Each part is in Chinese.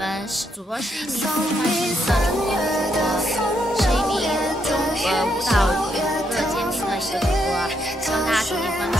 我们是主播，是一名喜欢民族的中国主播，是一名中国舞蹈娱乐者兼的一个主播，希望大家注意关看。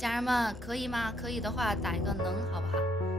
家人们，可以吗？可以的话打一个能，好不好？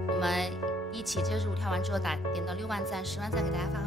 我们一起这十五跳完之后打点到六万赞、十万赞给大家发。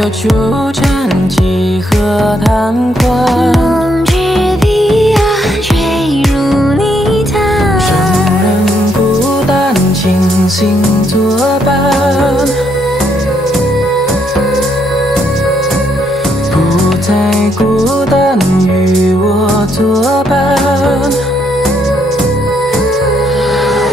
的纠缠，几何贪欢。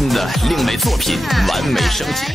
新的另类作品《完美升级》。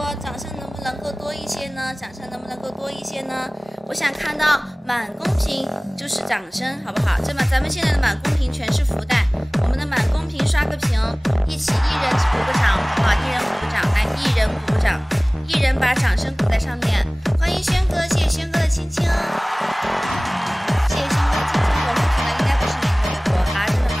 些呢？掌声能不能够多一些呢？我想看到满公屏就是掌声，好不好？这么咱们现在的满公屏全是福袋，我们的满公屏刷个屏，一起一人鼓个掌，好不好？一人鼓个掌，来，一人鼓个掌，一人把掌声鼓在上面。欢迎轩哥，谢谢轩哥的亲亲。谢谢轩哥的亲亲，我录屏的应该不是你的微博啊，真的吗？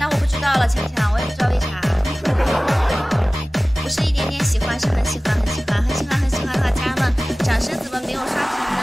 那我不知道了，强强，我也不知道为啥。不是一点点喜欢，是很喜欢，很喜欢，这，怎么没有刷屏呢？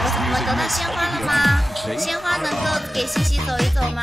我我得到鲜花了吗？鲜花能够给西西走一走吗？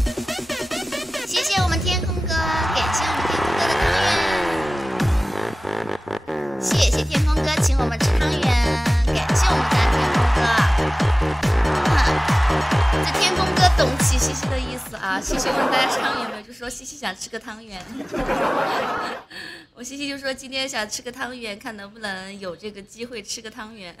吃个汤圆。我西西就说今天想吃个汤圆，看能不能有这个机会吃个汤圆。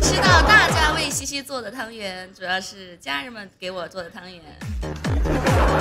吃到大家为西西做的汤圆，主要是家人们给我做的汤圆。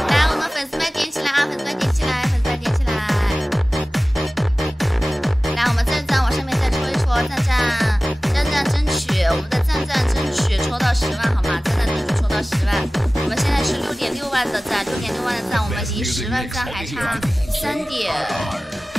来，我们粉丝们点起来啊！粉丝们点起来，粉丝们点起来。来，我们赞赞往上面再戳一戳，赞赞赞赞争取我们的赞赞争取抽到十万好吗？赞到十万。我们现在是六点六万的赞，六点六万的赞，我们离十万赞还差三点，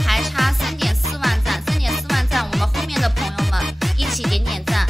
还差三点四万赞，三点四万赞，我们后面的朋友们一起点点赞。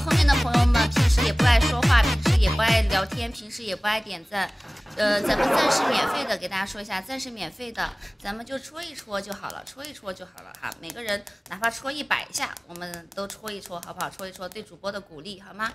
后面的朋友们平时也不爱说话，平时也不爱聊聊天，平时也不爱点赞。呃，咱们暂时免费的，给大家说一下，暂时免费的，咱们就戳一戳就好了，戳一戳就好了哈。每个人哪怕戳一百下，我们都戳一戳，好不好？戳一戳，对主播的鼓励，好吗？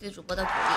对主播的鼓励。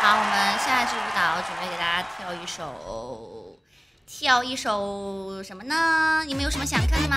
好，我们下一支舞蹈准备给大家跳一首，跳一首什么呢？你们有什么想看的吗？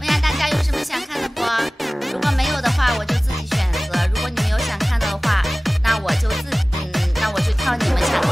问下大家有什么想看的不？如果没有的话，我就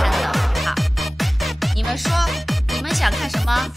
看的。好，你们说你们想看什么？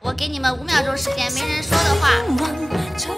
我给你们五秒钟时间，没人说的话，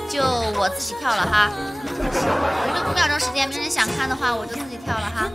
就我自己跳了哈。你们五秒钟时间，没人想看的话，我就自己跳了哈。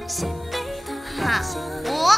哈，五、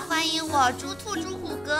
欢迎我猪兔猪虎哥，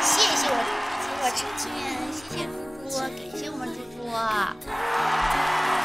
谢谢我猪猪给我成全，谢谢猪猪，感谢我们猪猪。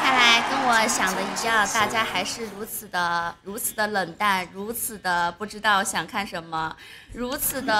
看来跟我想的一样，大家还是如此的如此的冷淡，如此的不知道想看什么，如此的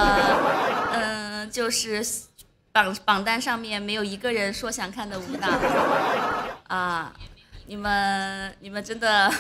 嗯，就是榜榜单上面没有一个人说想看的舞蹈啊。你们你们真的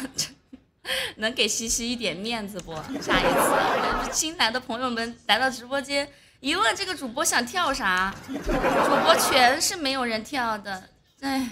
能给西西一点面子不？下一次。新来的朋友们来到直播间，一问这个主播想跳啥，主播全是没有人跳的，哎，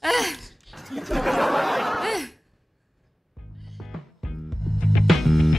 哎，哎，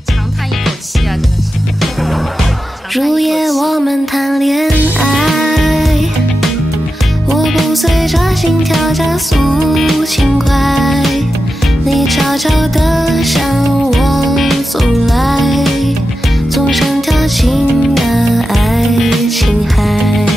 长叹一口气啊，真的是。长叹入夜我们谈恋爱，我不随着心跳加速轻快，你悄悄地向我走来，纵身跳进那爱情海。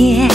年。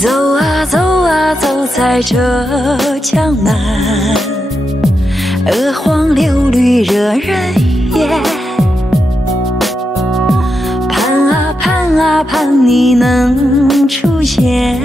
走啊走啊走在这江南。鹅黄柳绿惹人眼，盼啊盼啊盼你能出现，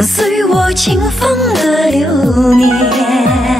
随我清风的流年。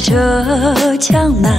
这江南，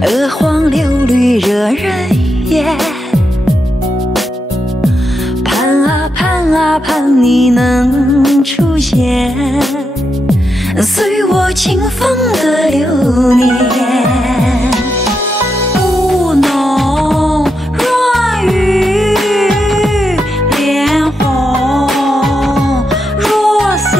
鹅黄柳绿惹人眼。盼啊盼啊盼你能出现，随我清风的流年。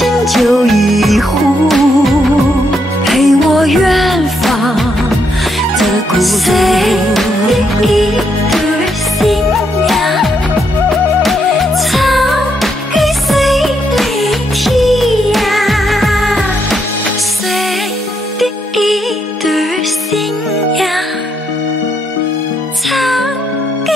湖水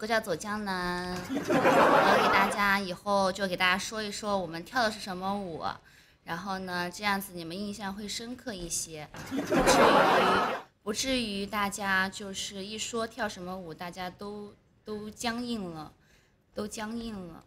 歌叫《走江南》，我给大家以后就给大家说一说我们跳的是什么舞，然后呢，这样子你们印象会深刻一些，不至于不至于大家就是一说跳什么舞，大家都都僵硬了，都僵硬了。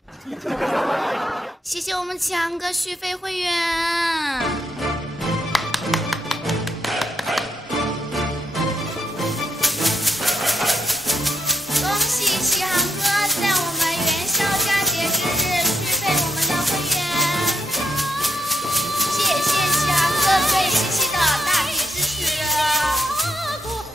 谢谢我们强哥续费会员。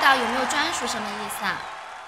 哥，这支舞蹈有没有专属？什么意思啊？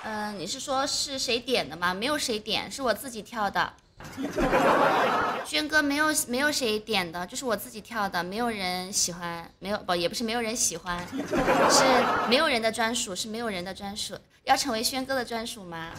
嗯、你是说是谁点的吗？没有谁点，是我自己跳的。轩哥没有没有谁点的，就是我自己跳的，没有人喜欢，没有不也不是没有人喜欢，是没有人的专属，是没有人的专属。要成为轩哥的专属吗？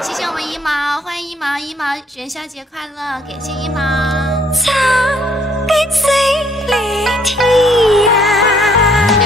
谢谢我们一毛，欢迎一毛，一毛元宵节快乐，感谢一毛。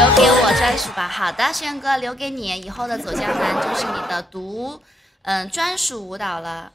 留给我专属吧。好的，轩哥留给你，以后的走江南就是你的独嗯专属舞蹈了。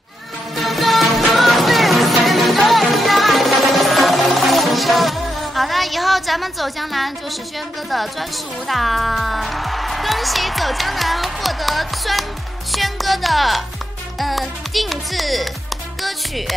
好的，以后咱们走江南就是轩哥的专属舞蹈。恭喜走江南获得轩轩哥的呃定制歌曲。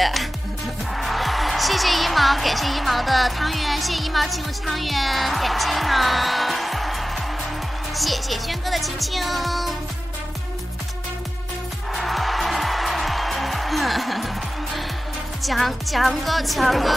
谢谢一毛，感谢一毛的汤圆，谢谢一毛请我吃汤圆，感谢一毛，谢谢轩哥的亲亲。强强哥，强哥，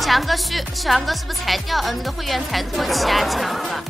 强哥是强哥是不是才掉呃那个会员才过期啊？强哥，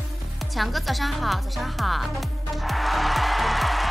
强哥早上好，早上好。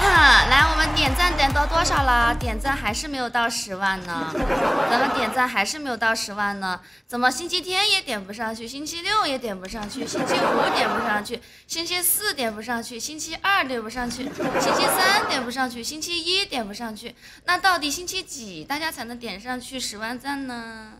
哼，来，我们点赞点到多少了？点赞还是没有到十万呢？咱们点赞还是没有到十万呢？怎么星期天也点不上去，星期六也点不上去，星期五点不上去，星期四点不上去，星期二点不上去，星期三点不上去，星期一点不上去，那到底星期几大家才能点上去十万赞呢？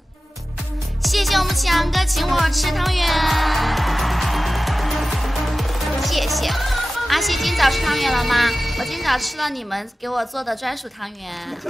谢谢我们强哥请我吃汤圆，谢谢。阿西今早吃汤圆了吗？我今早吃了你们给我做的专属汤圆。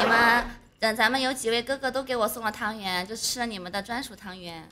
你们等咱们有几位哥哥都给我送了汤圆，就吃了你们的专属汤圆，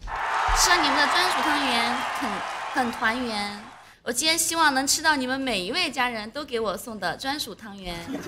吃了你们的专属汤圆，很很团圆。我今天希望能吃到你们每一位家人都给我送的专属汤圆。嘿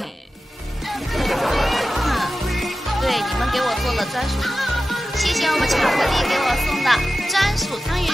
嘿嗯，对，你们给我做了专属，谢谢我们巧克力给我送的专属汤圆，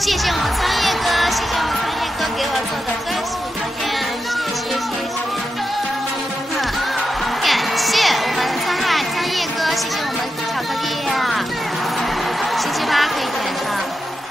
谢谢我们苍叶哥，谢谢我们苍叶哥给我做的专属汤圆，谢谢谢谢。嗯，感谢我们沧海苍叶哥，谢谢我们巧克力啊星期八可以点上。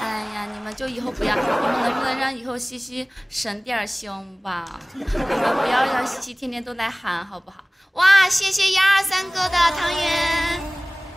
哎呀，你们就以后不要，你们能不能让以后西西省点儿心吧？你们不要让西西天天都来喊，好不好？哇，谢谢幺二三哥的汤圆，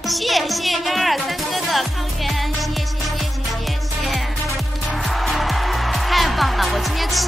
谢谢幺二三哥的汤圆，谢谢谢谢。棒了！我今天吃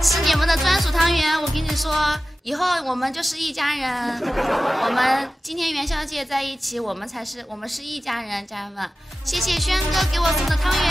吃你们的专属汤圆。我跟你说，以后我们就是一家人。我们今天元宵节在一起，我们才是我们是一家人，家人们。谢谢轩哥给我送的汤圆，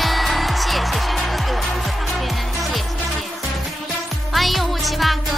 谢谢轩哥给我送的汤圆，谢谢谢谢。欢迎用户七八哥。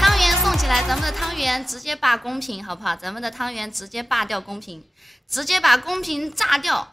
汤圆送起来，咱们的汤圆直接霸公屏，好不好？咱们的汤圆直接霸掉公屏，直接把公屏炸掉。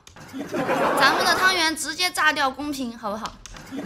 咱们的汤圆直接炸掉公屏，好不好？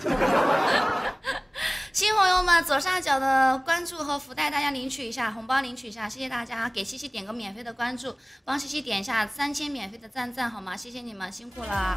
新朋友们，左上角的关注和福袋大家领取一下，红包领取一下，谢谢大家。给西西点个免费的关注，帮西西点一下三千免费的赞赞，好吗？谢谢你们，辛苦了。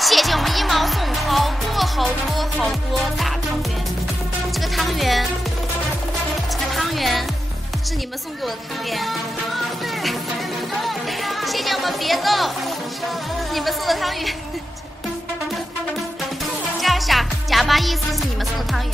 谢谢我们一毛送好多好多好多大汤圆，这个汤圆。这个汤圆，这是你们送给我的汤圆，谢谢我们别动，你们送的汤圆。叫小假巴意思是你们送的汤圆，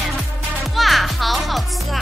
哇，好好吃啊！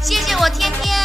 谢谢我天天，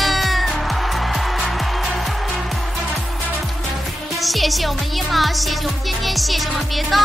谢谢我们一毛，谢谢我们天天，谢谢我们别动。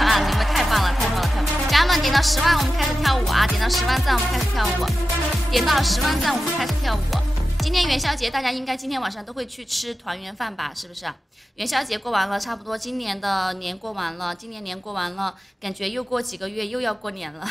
啊！你们棒了，太棒了，太棒了！家人们点到十万，我们开始跳舞啊！点到十万赞，我们开始跳舞。点到十万赞，我们开始跳舞。今天元宵节，大家应该今天晚上都会去吃团圆饭吧？是不是？元宵节过完了，差不多今年的年过完了，今年年过完了，感觉又过几个月又要过年了，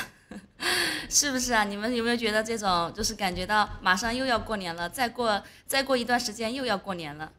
是不是啊？你们有没有觉得这种就是感觉到马上又要过年了？再过再过一段时间又要过年了。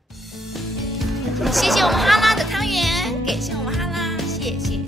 谢谢我们哈拉的汤圆，感谢我们哈拉，谢谢。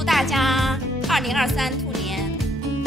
祝大家二零二三兔年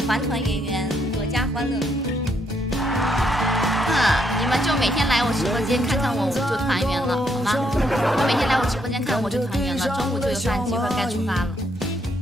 团团圆圆，阖家欢乐。嗯，你们就每天来我直播间看看我，我就团圆了，好吗？你们每天来我直播间看我就团圆了，中午就有饭机会该出发了。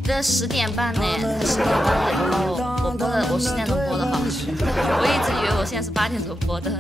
这十点半呢，十点半了，然后我播的，我十点钟播的哈，我一直以为我现在是八点钟播的。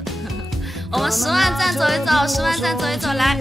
我们十万赞走一走，十万赞走一走，来。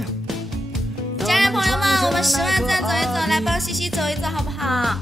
家人朋友们，我们十万赞走一走，来帮西西走一走，好不好？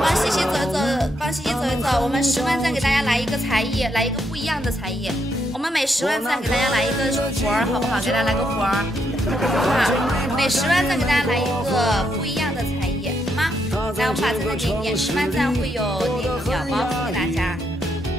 帮西西走一走，帮西西走一走。我们十万赞给大家来一个才艺，来一个不一样的才艺。我们每十万赞给大家来一个活儿，好不好？给大家来个活儿，好不好每十万赞给大家来一个不一样的才艺，好吗？来，我们把赞赞点点，十万赞会有那个小包送给大家。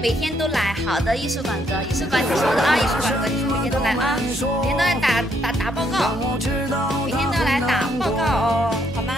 每天都来，好的，艺术馆哥，艺术馆，你说的啊，艺术馆哥，你说每天都来啊，每天都来打打打报告，每天都来打报告哦，好吗？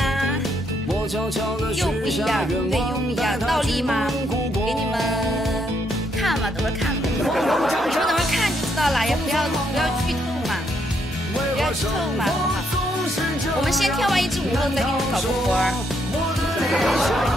又不一样，对，又不一样，倒立吗？给你们看嘛，等会看，你们等会看就知道了，也不要不要剧透嘛，不要剧透嘛，好不好？我们先跳完一支舞后再给你们搞个活儿。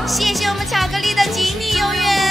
谢谢我们巧克力的锦鲤永远。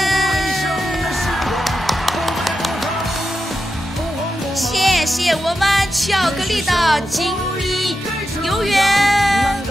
谢谢我们巧克力的锦鲤游园。不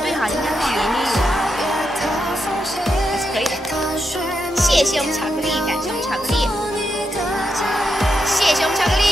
对哈，应该放年年有，还是可以的。谢谢我们巧克力，感谢我们巧克力，谢谢我们巧克力。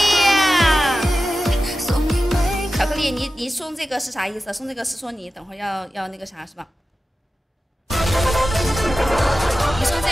巧克力，你你送这个是啥意思？送这个是说你等会儿要要那个啥是吧？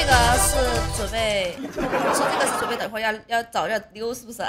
这个是准备，说这个是准备等会儿要要早点溜是不是？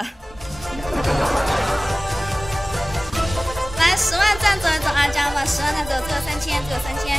来十万赞走一走啊，家人们，十万赞走，只有三千，只有三千，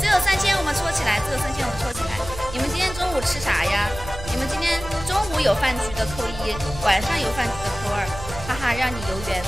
只有三千，我们戳起来，只有三千，我们戳起来。你们今天中午吃啥呀？你们今天中午有饭局的扣一，晚上有饭局的扣二，哈哈，让你游园。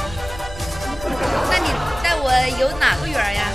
那你带我游哪个园呀？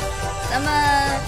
咱们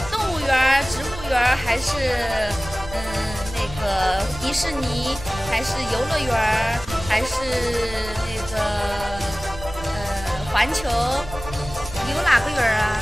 动物园、植物园还是？嗯，个迪士尼还是游乐园还是那个呃环球？有哪个园啊？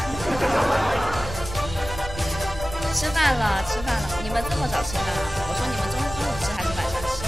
吃饭了，吃饭了。你们这么早吃饭啊？我说你们中中午吃还是晚上吃？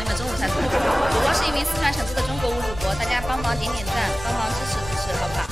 你们中午才吃。主播是一名四川成都的中国舞主播，大家帮忙点点赞，帮忙支持支持，好不好？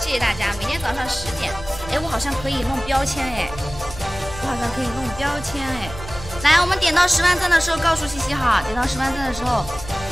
谢谢大家。每天早上十点，哎，我好像可以弄标签哎。我好像可以弄标签哎，来，我们点到十万赞的时候告诉西西哈，点到十万赞的时候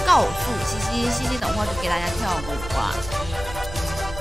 告诉西西，西西等会儿就给大家跳个舞啊，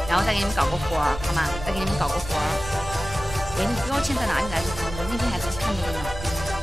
然后再给你们搞个活儿，好吗？再给你们搞个活儿，给你标签在哪里来着？我那天还在看着呢。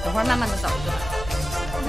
等会儿慢慢的找一个吧，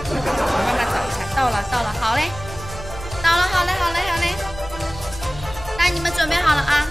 慢慢找一下。到了，到了，好嘞，到了，好嘞，好嘞，好嘞。那你们准备好了啊？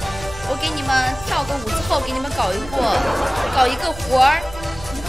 我给你们跳个舞之后，给你们搞一个搞一个活儿，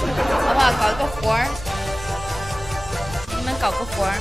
好不好？搞一个活儿，你们搞个活儿。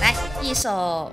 来一首。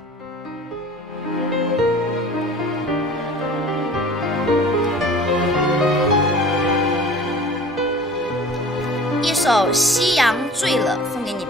一首《夕阳醉了》送给你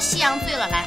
夕阳醉了》，来，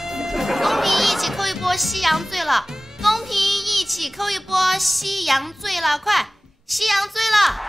公屏一起扣一波《夕阳醉了》，公屏一起扣一波《夕阳醉了》，快！夕阳醉了，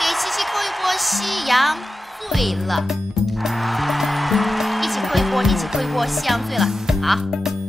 给七七扣一波。夕阳醉了，一起扣一波，一起扣一波。夕阳醉了，好。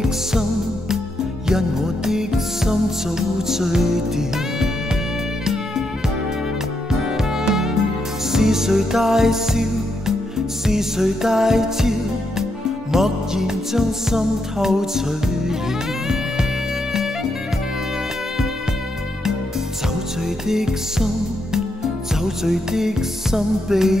心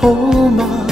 好吗？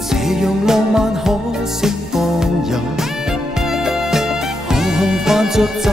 斜阳浪漫可惜放任。红红泛着酒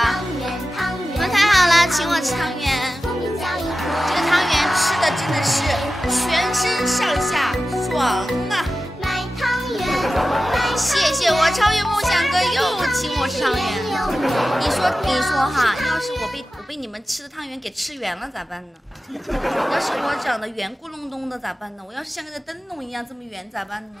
像个灯笼一样这么圆咋办呢？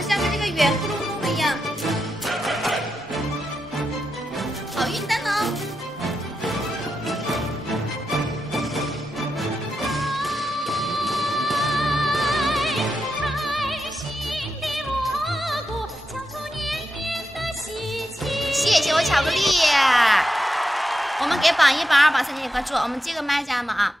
我们接个麦家嘛啊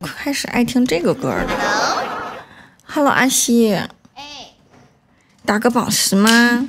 开始爱听这个歌了。，Hello，Hello，阿西，哎，打个宝石吗？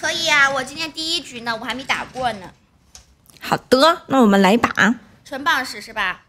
可以啊，我今天第一局呢，我还没打过呢，好的，那我们来一把。纯宝石是吧？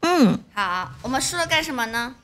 嗯好，我们输了干什么呢？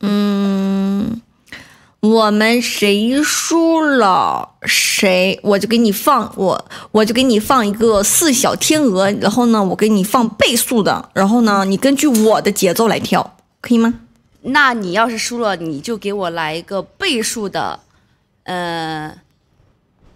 嗯，我们谁输了谁，我就给你放我我就给你放一个四小天鹅，然后呢，我给你放倍速的，然后呢，你根据我的节奏来跳，可以吗？那你要是输了，你就给我来一个倍数的，呃，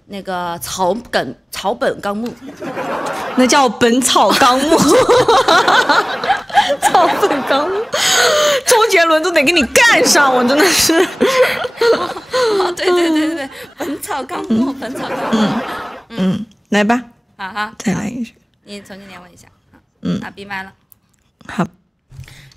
那个草本草本纲目。那叫《本草纲目》。草本纲目，周杰伦都得给你干上，我真的是。哦，对对对对对，《本草纲目》，《本草纲目》。嗯，来吧，好哈，再来一句。你重新连我一下。嗯啊，闭麦了。好，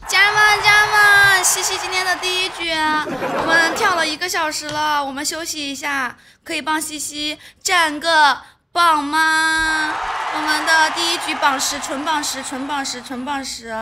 家人们，家人们，西西今天的第一局，我们跳了一个小时了，我们休息一下，可以帮西西占个榜吗？我们的第一局榜十，纯榜十，纯榜十，纯榜十，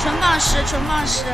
纯榜十，纯榜十，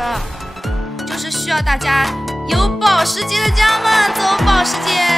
就是需要大家有保时捷的家人们走保时捷，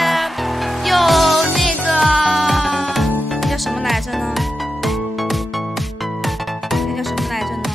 有那个那叫什么来着呢？那叫什么来着呢？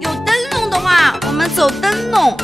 有灯笼的话，我们走灯笼，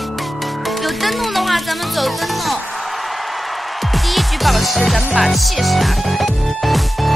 有灯笼的话，咱们走灯笼。宝石，咱们把气势拿出来。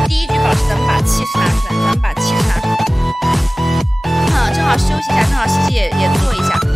第一局宝石，咱们把气势拿出来，咱们把气势拿出来。嗯，正好休息一下，正好西西也也坐一下。今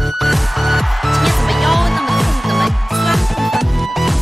天怎么腰那么痛，怎么酸痛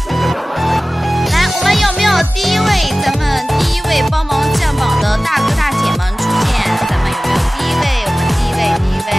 酸痛的？来，我们有没有第一位？咱们第一位帮忙降榜的大哥大姐们出现？咱们有没有第一位？我们第一位，第一位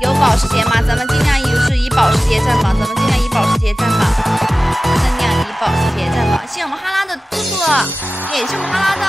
有保时捷吗？咱们尽量以是以保时捷占榜，咱们尽量以保时捷占榜，量以保时捷占榜。谢谢我们哈拉的兔兔，也谢我们哈拉的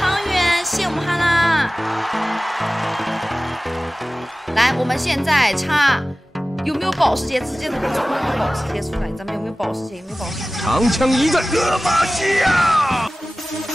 汤圆，谢谢我们哈拉。来，我们现在插。有没有保时捷？直接的冲保时捷出来，咱们有没有保时捷？有没有保时捷？长枪一战，德玛西亚！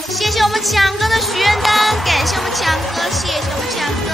谢谢我们强哥的许愿灯，感谢我们强哥，谢谢我们强哥。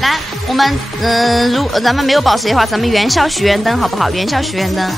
来，我们嗯，如咱们没有保时捷的话，咱们元宵许愿灯好不好？元宵许愿灯，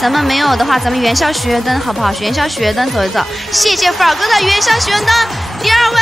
咱们没有的话，咱们元宵许愿灯好不好？元宵许愿灯走一走。谢谢富尔哥的元宵许愿灯。第二位，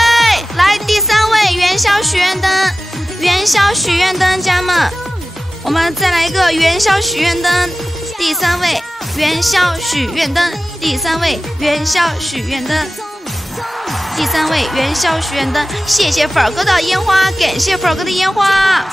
来第三位元宵许愿灯，元宵许愿灯，家人们。我们再来一个元宵许愿灯，第三位元宵许愿灯，第三位元宵许愿灯，第三位元宵许愿灯，谢谢粉儿哥的烟花，感谢粉儿哥的烟花。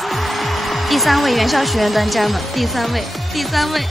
第三位元宵许愿灯，家人们，第三位，第三位，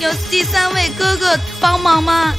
有第三位哥哥帮忙吗？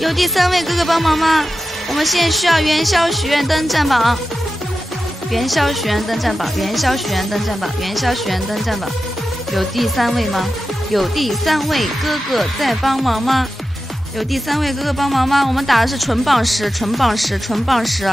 有第三位哥哥帮忙吗？我们现在需要元宵许愿灯占榜。元宵许愿灯占榜，元宵许愿灯占榜，元宵许愿灯占榜，有第三位吗？有第三位哥哥在帮忙吗？有第三位哥哥帮忙吗？我们打的是纯榜十，纯榜十，纯榜十，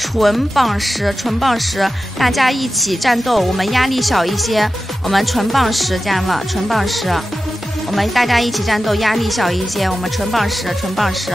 纯榜十，纯榜十，大家一起战斗，我们压力小一些。我们纯榜十，家人们，纯榜十，我们大家一起战斗，压力小一些。我们纯榜十，纯榜十。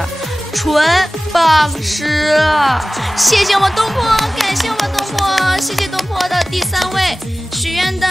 纯榜十，谢谢我们东坡，感谢我们东坡，谢谢东坡的第三位许愿灯，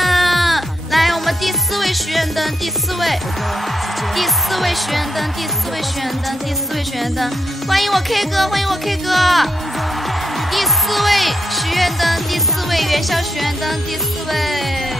来我们。第四位许愿灯，第四位，第四位许愿灯，第四位许愿灯，第四位许愿灯，欢迎我 K 哥，欢迎我 K 哥，第四位许愿灯，第四位元宵许愿灯，第四位，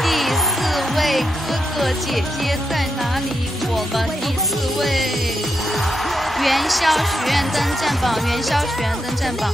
第四位哥哥姐姐在哪里？我们第四位。元宵许愿灯占榜，元宵许愿灯占榜，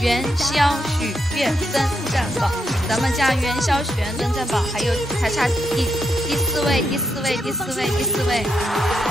元宵许愿灯占榜，咱们家元宵许愿灯占榜，还有还差第第四位，第四位，第四位，第四位，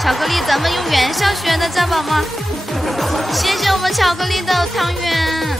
巧克力，咱们用元宵许愿灯占榜吗？谢谢我们巧克力的汤圆，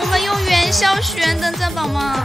我们用元宵许愿灯占榜吗？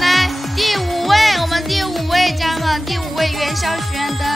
来第五位，我们第五位家人们，第五位元宵许愿灯。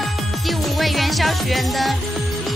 第五位元宵许愿灯，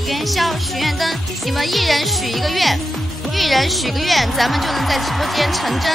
元宵许愿灯，你们一人许一个愿，一人许个愿，咱们就能在直播间成真。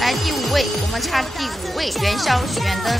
来，第五位，我们差第五位元宵许愿灯。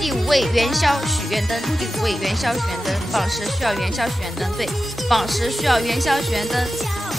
第五位元宵许愿灯，第五位元宵许愿灯，榜十需要元宵许愿灯，对，榜十需要元宵许愿灯，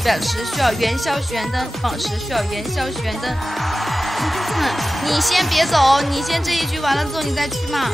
榜十需要元宵许愿灯，榜十需要元宵许愿灯。哼，你先别走，你先这一局完了之后你再去嘛。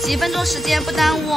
几分钟时间不耽误，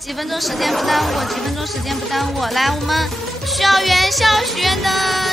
几分钟时间不耽误，几分钟时间不耽误。来，我们需要元宵许愿灯，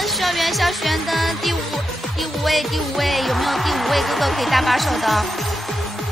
需要元宵许愿灯。第五，第五位，第五位，有没有第五位哥哥可以搭把手的？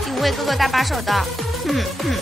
第五位哥哥搭把手的，嗯嗯，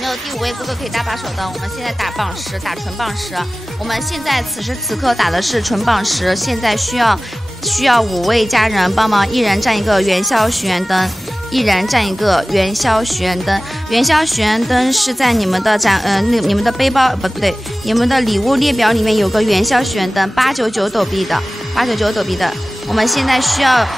没有第五位哥哥可以搭把手的？我们现在打榜十，打纯榜十。我们现在此时此刻打的是纯榜十，现在需要需要五位家人帮忙，一人占一个元宵许愿灯。一人占一个元宵许愿灯，元宵许愿灯是在你们的展，呃，那你们的背包不对，你们的礼物列表里面有个元宵许愿灯，八九九抖币的，八九九抖币的。我们现在需要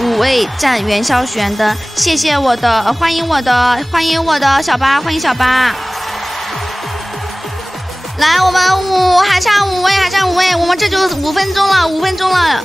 五位占元宵许愿灯，谢谢我的，欢迎我的，欢迎我的小八，欢迎小八。来，我们五还差五位，还差五位，我们这就五分钟了，五分钟了。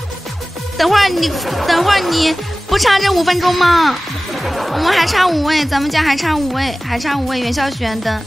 等会儿你，等会儿你不差这五分钟吗？我们还差五位，咱们家还差五位，还差五位元宵许愿灯，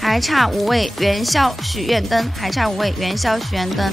还差五位元宵许愿灯，还差五位元宵许愿灯。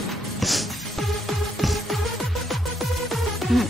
嗯，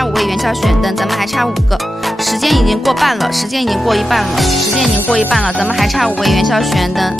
差五位元宵许愿灯，咱们还差五个，时间已经过半了，时间已经过一半了，时间已经过一半了，咱们还差五位元宵许愿灯，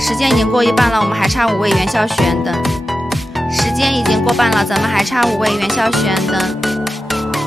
时间已经过一半了，我们还差五位元宵许愿灯。半了，咱们还差五位元宵悬灯。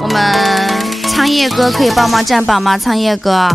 我们苍叶哥可以帮忙占榜吗？苍叶哥。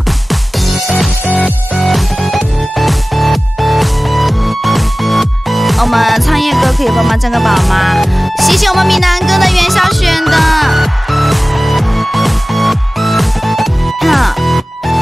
我们苍叶哥可以帮忙占个榜吗？谢谢我们闽南哥的元宵选灯。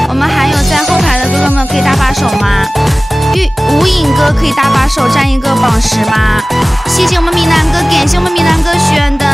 我们还有在后排的哥哥们可以搭把手吗？玉无影哥可以搭把手占一个榜十吗？谢谢我们闽南哥，感谢我们闽南哥选的。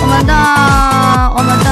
我们的，我们的，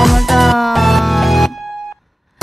我们的。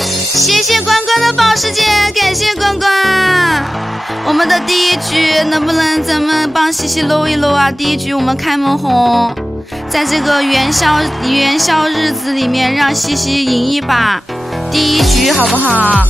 谢谢关关的保时捷，感谢关关。我们的第一局能不能咱们帮西西搂一搂啊？第一局我们开门红，在这个元宵元宵日子里面，让西西赢一把第一局好不好？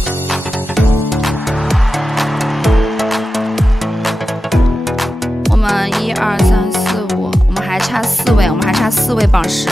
我们一二三四五，我们还差四位，我们还差四位榜十，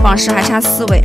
榜十还差四位，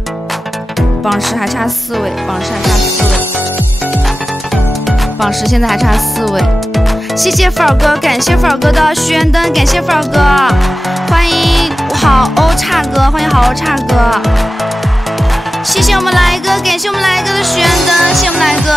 榜十还差四位，榜十还差四位，榜十现在还差四位。谢谢粉儿哥，感谢粉儿哥的宣灯，感谢粉儿哥，欢迎好欧差哥，欢迎好欧差哥，谢谢我们来哥，感谢我们来哥的许愿灯，谢我们来哥，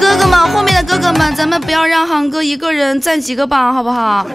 哥哥们，后面的哥哥们，咱们不要让航哥一个人占几个榜，好不好？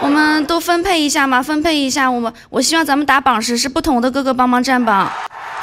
我们都分配一下嘛，分配一下，我们我希望咱们打榜时是不同的哥哥帮忙占榜。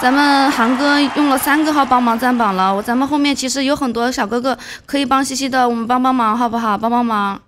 咱们航哥用了三个号帮忙占榜了，我咱们后面其实有很多小哥哥可以帮西西的，我们帮帮忙好不好？帮帮忙，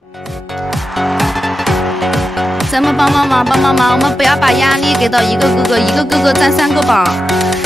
咱们帮帮忙，帮帮忙，我们不要把压力给到一个哥哥，一个哥哥占三个榜，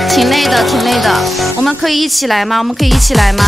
挺累的，挺累的。我们可以一起来吗？我们可以一起来吗？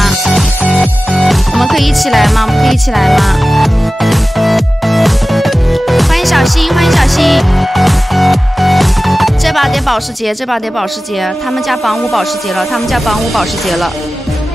我们可以一起来吗？我们可以一起来吗？欢迎小新，欢迎小新。这把得保时捷，这把得保时捷，他们家榜五保时捷了，他们家榜五保时捷了，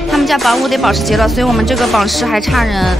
他们家榜五得保时捷了，所以我们这个榜十还差人，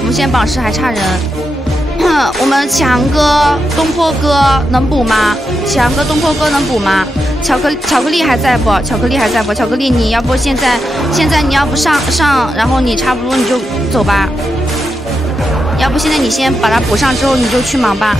我们现在榜十还差人。我们强哥、东坡哥能补吗？强哥、东坡哥能补吗？巧克巧克力还在不？巧克力还在不？巧克力，你要不现在现在你要不上上，然后你差不多你就走吧。要不现在你先把它补上之后你就去忙吧。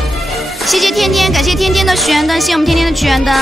谢谢天天，感谢天天的许愿灯，谢谢我们天天的许愿灯。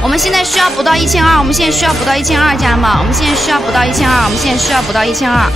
我们现在需要补到一千二，我们现在需要补到一千二加吗？我们现在需要补到一千二，我们现在需要补到一千二。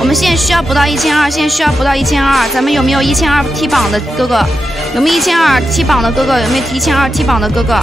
我们现在需要补到一千二，现在需要补到一千二。咱们有没有一千二踢榜的哥哥？有没有一千二踢榜的哥哥？有没有一千二踢榜的哥哥？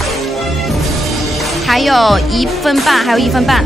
还有一分半，还有一分半。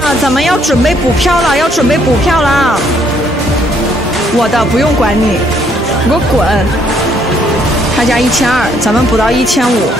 啊，咱们要准备补票了，要准备补票了。我的不用管你。给我滚！他家一千二，咱们补到一千五。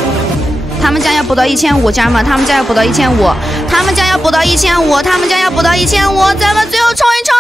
他们家要补到一千五，家人们，他们家要补到一千五，他们家要补到一千五，他们家要补到一千五，咱们最后冲一冲！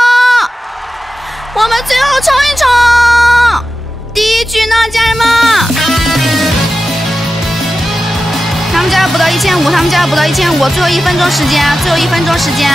我们最后冲一冲！第一局呢，家人们？他们家要补到一千五，他们家要补到一千五，最后一分钟时间，最后一分钟时间，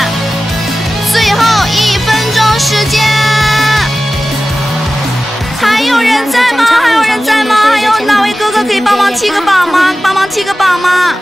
最后一分钟时间。还有人在吗？还有人在吗？还有哪位哥哥可以帮忙踢个榜吗？帮忙踢个榜吗？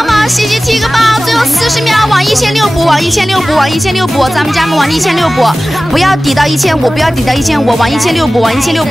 帮忙西西踢个榜，最后四十秒往一千六补，往一千六补，往一千六补，咱们家们往一千六补，不要抵到一千五，不要抵到一千五，往一千六补，往一千六补。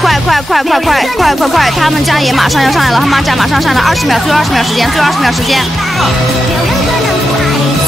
快快快快快快快快！他们家也马上要上来了，他们家马上上来，二十秒，最后二十秒时间，最后二十秒时间。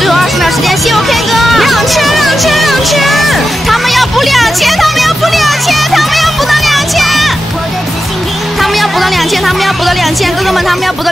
最后二十秒时间，谢我 K 哥，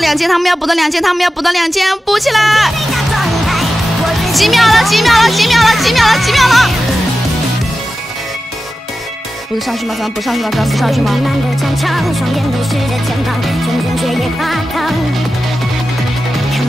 两千，他们要补到两千，他们要补到两千，补起来！几秒了？几秒了？几秒了？几秒了？几秒了？补得上去吗？咱补上去吗？咱补上去吗？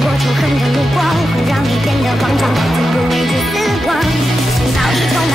过仇恨的目光会让你变得慌张，从不畏惧死亡，心早已充满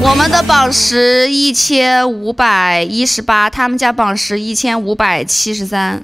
我们的榜十一千五百一十八，他们家榜十一千五百七十三。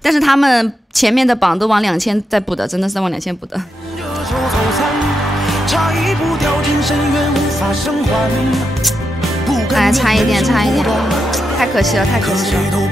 但是他们前面的榜都往两千在补的，真的是往两千补的。哎，愿差一点，差一点，太可惜了，太可可惜了。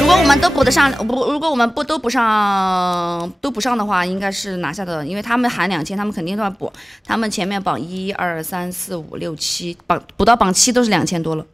如果我们都补得上，不，如果我们不都补上，都补上的话，应该是拿下的，因为他们喊两千，他们肯定都要补。他们前面榜一二三四五六七，榜补到榜七都是两千多了。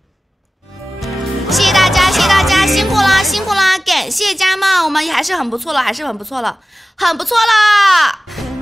谢谢大家，谢谢大家，辛苦啦，辛苦啦！感谢家们，我们还是很不错了，还是很不错了，很不错啦！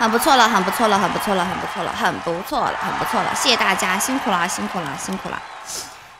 很不错了，很不错了，很不错了，很不错了，很不错了，很不错了！谢谢大家，辛苦了，辛苦了，辛苦了！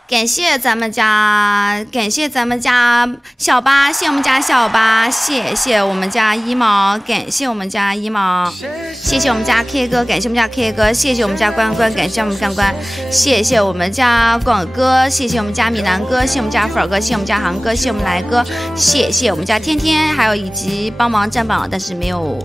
感谢咱们家，感谢咱们家小八，谢我们家小八，谢谢我们家一毛，感谢我们家一毛，谢谢我们家 K 哥，感谢我们家 K 哥，谢谢我们家关关，感谢我们关关，谢谢我们家广哥，谢谢我们家米南哥，谢我们家粉儿哥，谢我们家航哥，谢我们来哥，谢谢我们家天天，还有以及帮忙占榜但是没有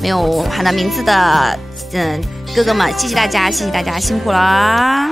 没有喊到名字的，嗯，哥哥们，谢谢大家，谢谢大家，辛苦了！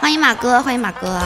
欢迎马哥，欢迎马哥。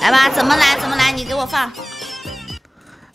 来吧，怎么来怎么来，你给我放。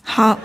好，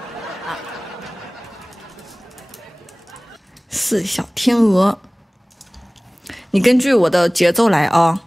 四小天鹅，你根据我的节奏来啊。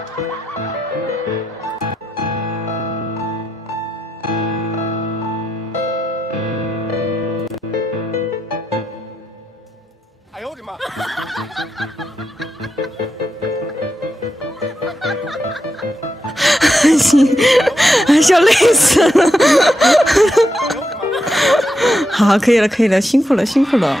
好，可以了，可以了，辛苦了，辛苦了。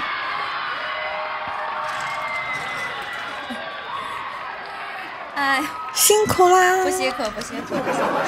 哎，辛苦啦不！辛苦，不辛苦。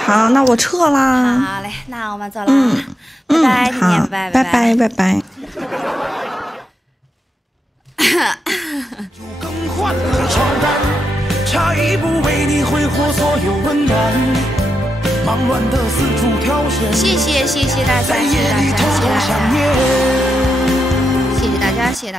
好，那我撤啦。好嘞，那我们走了，嗯嗯，拜拜，天天好，拜拜拜。拜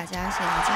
大家，谢谢大家。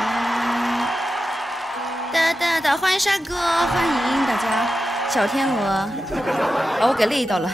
哒哒哒，欢迎帅哥，欢迎大家，小天鹅，把我给累到了，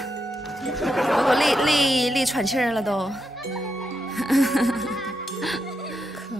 把我累累累喘气儿了都。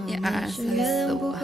一二三四五，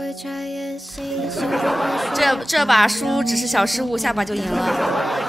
这这把输只是小失误，下把就赢了。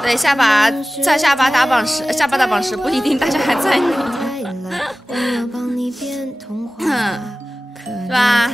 对，下把在下把打榜时，下把打榜时不一定大家还在呢。是吧？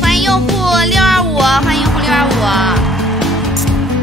欢迎用户六二五，欢迎用户六二五。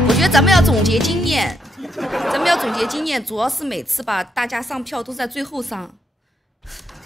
我觉得咱们要总结经验，咱们要总结经验，主要是每次吧，大家上票都在最后上，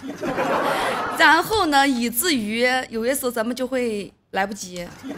然后呢，以至于有些时候咱们就会来不及，你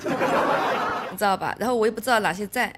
知道吧？然后我也不知道哪些在，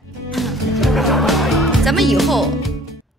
咱们以后，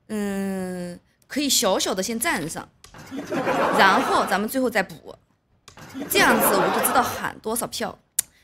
嗯，可以小小的先站上。然后咱们最后再补，这样子我就知道喊多少票。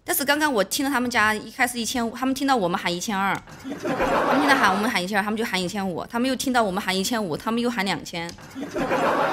但是刚刚我听到他们家一开始一千五，他们听到我们喊一千二，他们听到喊我们喊一千二，他们就喊一千五，他们又听到我们喊一千五，他们又喊两千，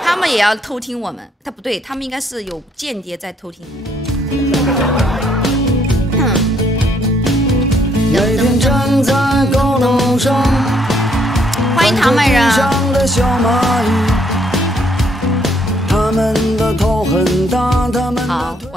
他们也要偷听我们。他不对，他们应该是有间谍在偷听。每天站在高楼上，欢迎唐美人，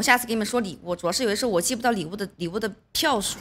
我下次给你们说礼物，主要是有的时候我记不到礼物的礼物的票数，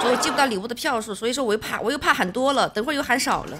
所以我记不到礼物的票数，所以说我又怕我又怕喊多了，等会儿又喊少了。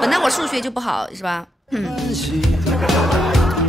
本来我数学就不好，是吧？嗯，是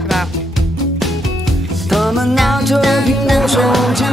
吧？他们拿着苹果手机，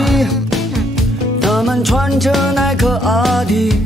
他们穿着耐克阿迪，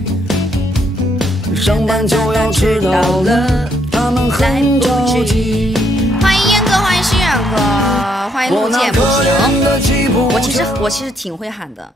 上班就要迟到了。他们很着急。欢迎烟哥，欢迎路见不平。我其实我其实挺会喊的，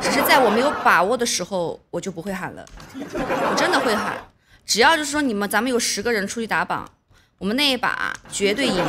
只是在我没有把握的时候，我就不会喊了。我真的会喊，只要就是说你们咱们有十个人出去打榜，我们那一把绝对赢，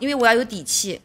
因为我要有底气。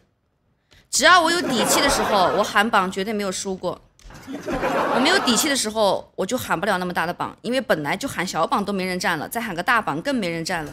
只要我有底气的时候，我喊榜绝对没有输过。我没有底气的时候，我就喊不了那么大的榜，因为本来就喊小榜都没人占了，再喊个大榜更没人占了，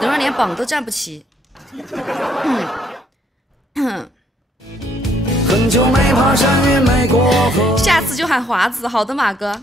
等会连榜都占不齐。很久没爬山，也没过河。下次就喊华子，好的，马哥，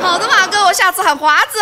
好的，马哥，我下次喊华子。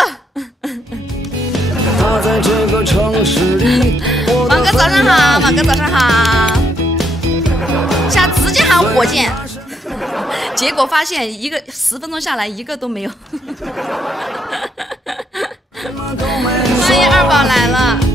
他在这个城市里马哥早上好，马哥早上好。下次直接喊火箭，结果发现一个十分钟下来一个都没有。欢迎二宝来了，但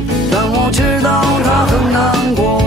我知道他很难过。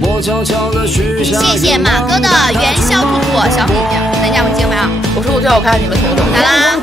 我悄悄的许下谢谢马哥的元宵兔兔小米，等一下我接回啊。我说我最好看，你们懂不懂？来啦。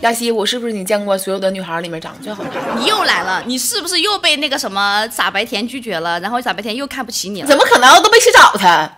亚西，我是不是你见过所有的女孩里面长得最好看？你又来了，你是不是又被那个什么傻白甜拒绝了？然后傻白甜又看不起你了？怎么可能？我都没去找他。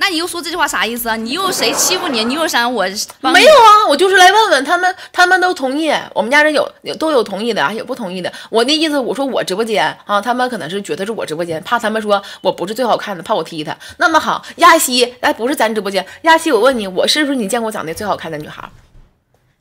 那你又说这句话啥意思啊？你又谁欺负你？你又想我没有啊，我就是来问问他们，他们都同意。我们家人有有都有同意的，还有不同意的。我那意思，我说我直播间啊，他们可能是觉得是我直播间，怕他们说我不是最好看的，怕我踢他。那么好，亚西，哎，不是咱直播间，亚西，我问你，我是不是你见过长得最好看的女孩？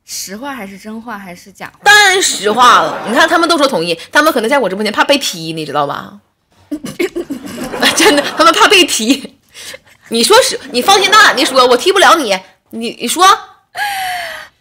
实话还是真话还是假话？当然实话了。你看他们都说同意，他们可能在我直播间怕被踢，你知道吧？真的，他们怕被踢。你说是，你放心大胆的说，我踢不了你。你你说，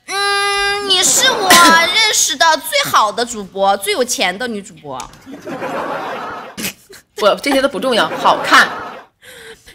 嗯，你是我认识的最好的主播，最有钱的女主播。我这些都不重要，好看。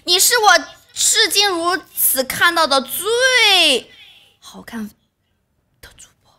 你是我至今如此看到的最好看的主播。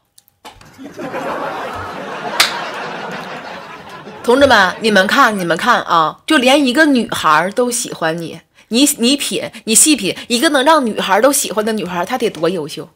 同志们，你们看，你们看啊，就连一个女孩都喜欢你，你你品，你细品，一个能让女孩都喜欢的女孩，她得多优秀。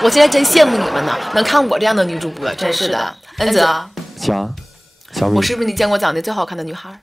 我现在真羡慕你们呢，能看我这样的女主播，真是的。恩泽，行，小米我是不是你见过长得最好看的女孩？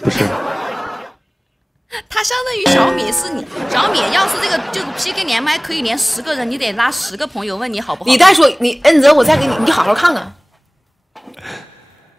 不是 她相当于小米是你，小米要是这个就 PK 连麦可以连十个人，你得拉十个朋友问你好不好？你再说，你恩泽，我再给你，你好好看看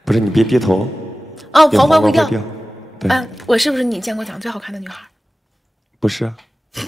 不是，你别低头，啊，别黄花会掉。嗯，我是不是你见过长得最好看的女孩？不是，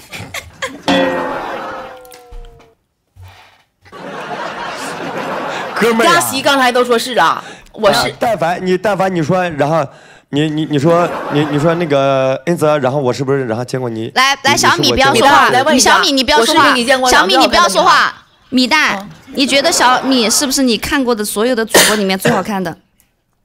哥们儿呀佳琪刚才都说是啊，我啊是但凡你但凡你说，然后你你你说你你说那个恩泽，然后我是不是然后见过你？来来，小米不要说话你再问，你小米你不要说话你见过，小米你不要说话。米蛋，你觉得小米是不是你看过的所有的主播里面最好看的？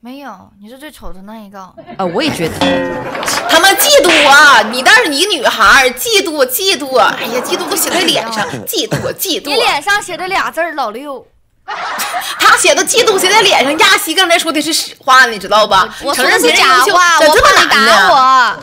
没有，你是最丑的那一个。啊，我也觉得。他们嫉妒啊！你但是你女孩嫉妒嫉妒，哎呀，嫉妒都写在脸上，嫉妒嫉妒。你脸上写的俩字儿，老六。他写的嫉妒写在脸上，亚西刚才说的是实话，你知道吧？我承认是假别人优秀话，我这么怕你打？我。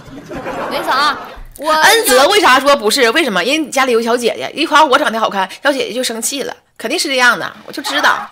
那啥，我恩泽为啥说不是？为什么？因为你家里有小姐姐，一夸我长得好看，小姐姐就生气了，肯定是这样的，我就知道。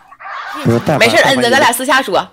没事，恩泽，咱俩私下说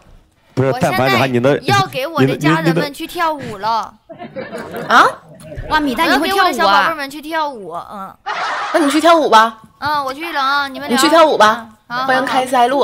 不是我，现但凡你要给我的家人们去跳舞了，啊。哇，米我蛋你会跳舞要给我的小宝贝啊？们去跳舞。嗯那你去跳舞吧，嗯，我去了啊，你们你去跳舞吧。欢迎开塞露，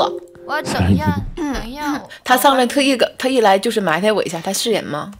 我等一下，等一下，我他上来特意个特意来就是埋汰我一下，他是人吗？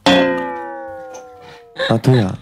啊，对呀，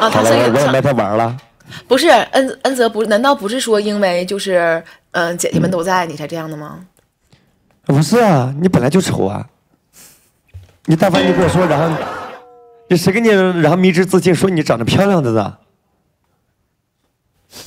啊，他是上我也埋汰玩了。不是恩恩泽不？难道不是说因为就是嗯、呃姐姐们都在你才这样的吗？不是啊，你本来就丑啊！你但凡你跟我说，然后你谁给你然后迷之自信说你长得漂亮的呢？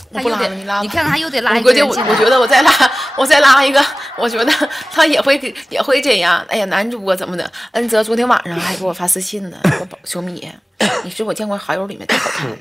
我不他又得拉了，你拉吧。你看他又得拉一个人进来。我我觉得我再拉 我再拉一个，我觉得他也会给也会这样。哎呀，男主播怎么的？恩泽昨天晚上还给我发私信呢，说宝小米，你是我见过好友里面最好看的。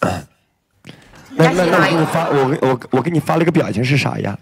那那那我给你发，我给我我给你发了个表情是啥呀？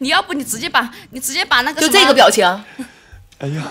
你要不你直接把你直接把那个就这个表情，哎呀，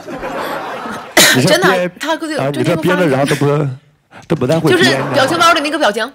真的，他估计啊，昨你这编的，然后都不都不太会就是表情包里那个表情，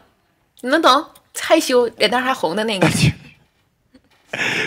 你能懂？害羞，脸蛋还红的那个，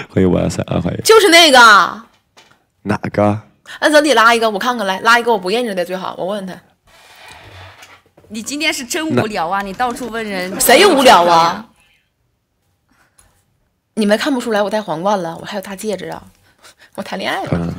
欢迎万三啊，欢迎就是那个。哪个？那咱得拉一个，我看看来，拉一个我不认识的最好，我问问他。你今天是真无聊啊！你到处问人，谁无聊啊？你们看不出来我戴皇冠了，我还有大戒指啊，我谈恋爱了。嗯，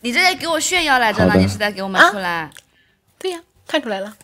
你这在给我炫耀来着呢？你是在给我们出来？对呀，看出来了。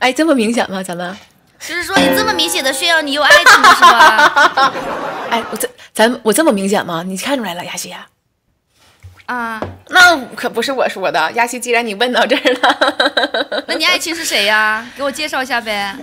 哎，这么明显吗？咱们？就是说你这么明显的炫耀你有爱情是吧？哎，我这咱我这么明显吗？你看出来了，雅西？啊，那可不是我说的，亚西。既然你问到这儿了，那你爱情是谁呀？给我介绍一下呗。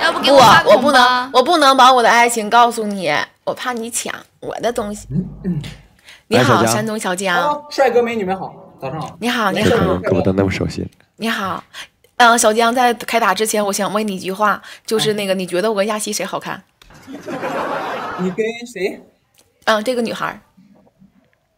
要不给我，发我不能，我不能把我的爱情告诉你，我怕你抢我的东西。你好，山东小江。哦帅哥美女们好，早上好。你好，你好个，给我的那么熟悉。你好。嗯，小江，在开打之前，我想问你一句话，就是那个，你觉得我跟亚西谁好看？你跟谁嗯，这个女孩儿，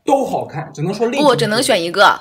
都好看，只能说类型不，只能选一个。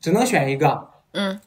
只能选一个。嗯，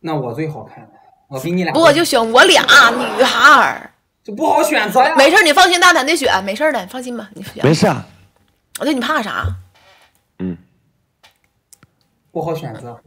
那我最好看，我比你俩。不，就选我俩女孩儿。这不好选择呀。没事，你放心大胆的选，没事的，你放心吧，你选。没事啊，我对你怕啥？嗯，不好选择。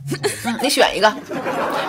嗯，你选一个。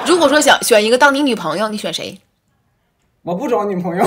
如果说想选一个当你女朋友，你选谁？我不找女朋友。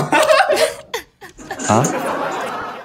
啊？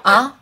啊？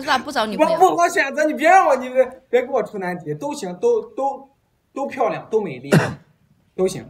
他说他不找女我朋友。不我选择，你别让我，你别别给我出难题，都行，都都都漂亮，都美丽，都行。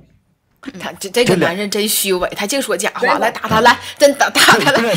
他这这个男人真虚伪，他净说假话，来打他，来真打打他，来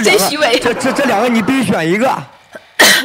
真虚伪。这这这两个你必须选一个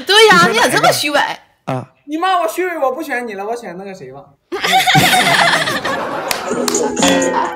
对呀，你你咋这么虚伪？啊。你骂我虚伪，我不选你了，我选那个谁吧。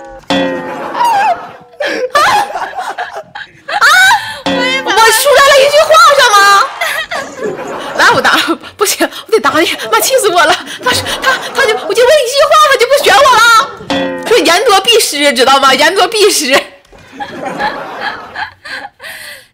知道吗？言多必失。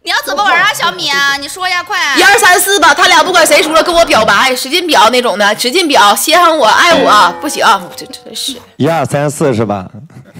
你要怎么玩啊，小米啊？你说呀，快！一二三四吧，他俩不管谁输了跟我表白，使劲表那种的，使劲表，稀罕我，爱我，不行，这真是一二三四是吧？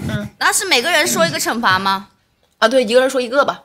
嗯那是每个人说一个惩罚吗？啊，对，一个人说一个吧。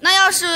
那要是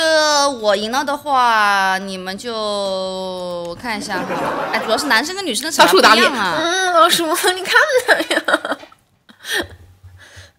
我赢了的话，你们就我看一下哈。哎，主要是男生跟女生的惩罚打脸，一样啊。嗯，老鼠，你看他呀。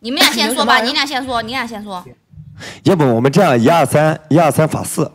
你们俩先说吧，你你俩先说，你俩先说。要不我们这样，一二三，一二三罚四。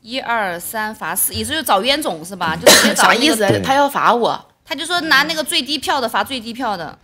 一二三罚四，意思就是找冤种是吧？就直接找那个啥意思？他要罚我。他就说拿那个最低票的罚最低票的，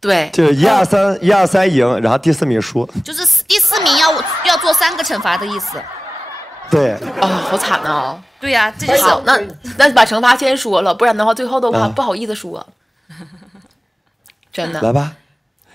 对，就是一二三，一二三赢，然后第四名输。就是第四名要要做三个惩罚的意思。对，啊，好惨呐！对呀、这就是好，那那把惩罚先说了，不然的话最后的话嗯不好意思说。真的。来吧，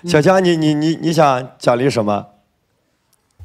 小江，你你你你想奖励什么？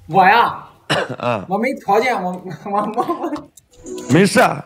我呀，啊，我没条件，我我我 我。没事啊，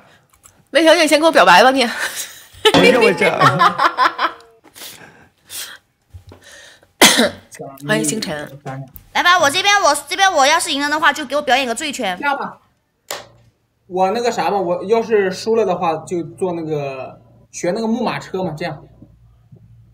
魏小姐，先给我表白吧你。不是我这。欢迎星辰。来吧，我这边我这边我要是赢了的话，就给我表演个醉拳这。样吧，我那个啥吧，我要是输了的话，就坐那个学那个木马车嘛，这样，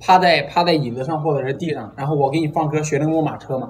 趴在趴在椅子上或者是地上，然后我给你放歌，学那个木马车嘛。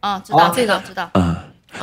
啊、知道、啊这个知道。嗯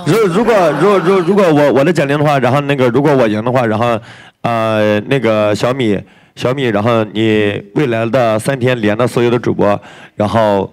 如如果如果如如果我我的奖励的话，然后那个如果我赢的话，然后呃那个小米小米，然后你未来的三天连的所有的主播，然后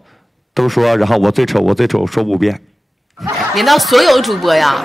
都说，然后我最丑我最丑说五遍。连到所有主播呀，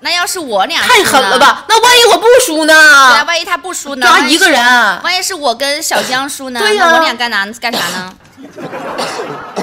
那要是我俩太狠了吧？那万一我不输呢？对啊，万一他不输呢？抓万一个人万一是我跟小江输呢？对呀那我俩干啥干啥呢？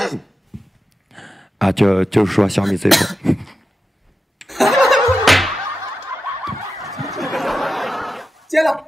啊，就就是说小米最丑。接了，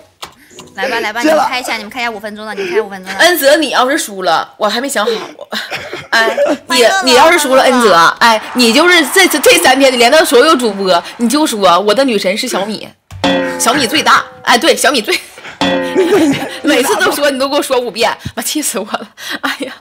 来吧来吧，你们开一下，你们开一下五分钟的，你们开五分钟的。恩泽，你要是输了，我还没想好。哎，你你要是输了，恩泽，哎，你就是这这这三天你连到所有主播，你就说我的女神是小米，小米最大。哎，对，小米最，每次都说你都给我说五遍，妈气死我了！哎呀，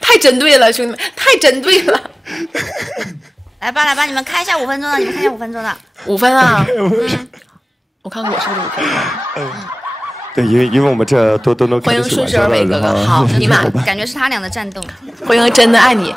太针对了，兄弟们，太针对了。来吧来吧，你们开一下五分钟的，你们开一下五分钟的。五分啊？嗯，我看看我是不是五分。对，因为因为我们这都都能开欢迎顺势而为哥哥，好，尼玛，感觉是他俩的战斗。欢迎真的爱你，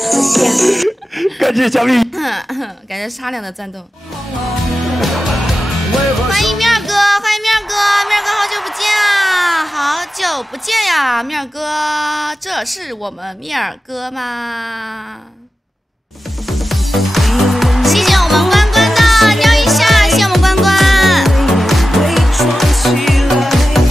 感谢小米。感觉是他俩的战斗。欢迎面儿哥，欢迎面儿哥，面儿哥好久不见啊，好久不见呀，面儿哥，这是我们面儿哥吗？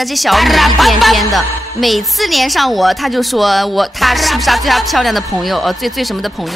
的，这小米一天天的，每次连上我，他就说我他是不是他最漂亮的朋友？呃，最最什么的朋友？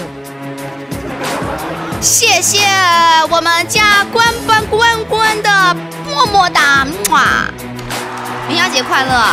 谢谢我们家关关关关的么么哒，哇！元宵节快乐，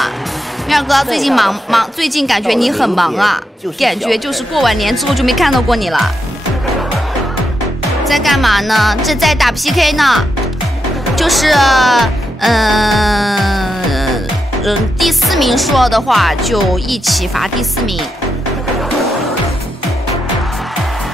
面儿哥最近忙忙，最近感觉你很忙啊，感觉就是过完年之后就没看到过你了，在干嘛呢？这在打 PK 呢，就是嗯嗯，第四名说的话就一起罚第四名。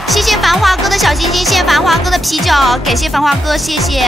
谢谢繁华哥的小心心，谢谢繁华哥的啤酒，感谢繁华哥，谢谢。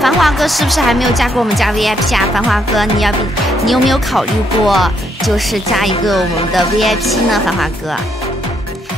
繁华哥是不是还没有加过我们家 VIP 啊？繁华哥，你要不你有没有考虑过，就是加一个我们的 VIP 呢？繁华哥，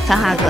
繁华哥，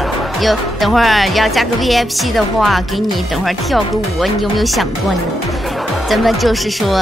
有等会儿要加个 VIP 的话，给你等会儿跳个舞，你有没有想过呢？咱们就是说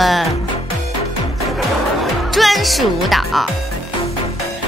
专属舞蹈。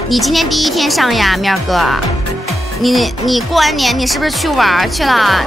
你今天第一天上呀，面哥，你你过完年你是不是去玩去了？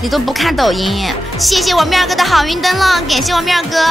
你都不看抖音，谢谢我面哥的好运灯笼，感谢我面哥，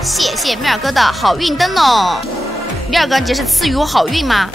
谢谢面哥的好运灯笼。面哥，你这是赐予我好运吗？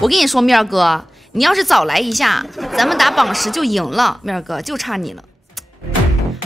我跟你说，面哥，你要是早来一下，咱们打榜十就赢了。面哥，就差你了。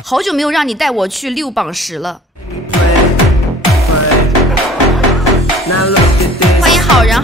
好久没有让你带我去六榜十了。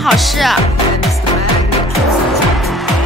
好事，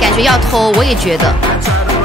感觉要偷，我也觉得。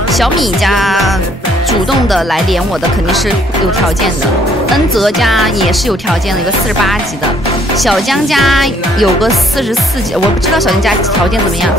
小米家主动的来连我的肯定是有条件的，恩泽家也是有条件的，有个四十八级的，小江家有个四十四级，我不知道小江家条件怎么样。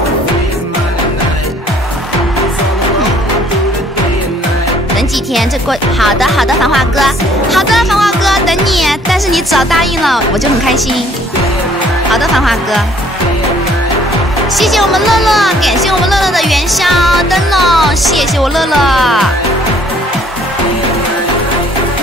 等几天，这过好的好的，繁华哥，好的繁华哥，等你，但是你只要答应了，我就很开心。好的，繁华哥，谢谢我们乐乐，感谢我们乐乐的元宵灯笼，谢谢我乐乐。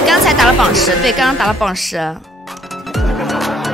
刚才打了榜十，对，刚刚打了榜十。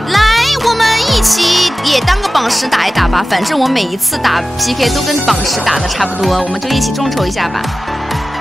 来，我们一起也当个榜十打一打吧，反正我每一次打 PK 都跟榜十打的差不多，我们就一起众筹一下吧，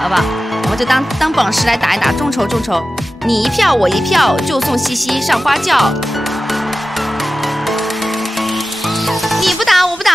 好吧？我们就当当榜十来打一打，众筹众筹，你一票我一票，就送西西上花轿。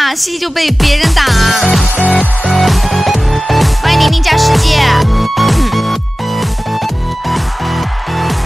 打我不打，西西就被别人打。欢迎玲玲家世界。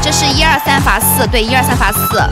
这是一二三罚四，对，一二三罚四。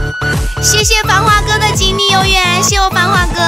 谢谢繁华哥的锦鲤游园，谢我繁华哥。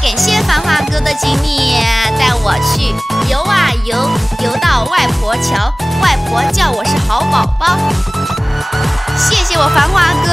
感谢繁华哥的锦鲤，带我去游啊游，游到外婆桥，外婆叫我是好宝宝。谢谢我繁华哥，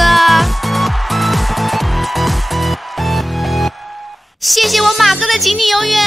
谢谢我马哥的锦鲤游园，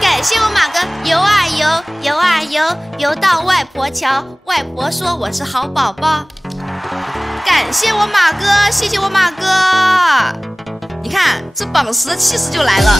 感谢我马哥游啊游，游啊游，游到外婆桥，外婆说我是好宝宝。感谢我马哥，谢谢我马哥。你看这榜十的气势就来了，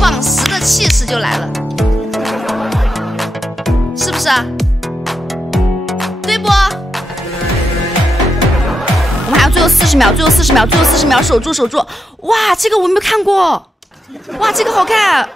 榜十的气势就来了，是不是啊？对不？我们还有最后四十秒，最后四十秒，最后四十秒，守住守住！哇，这个我没有看过，哇，这个好看！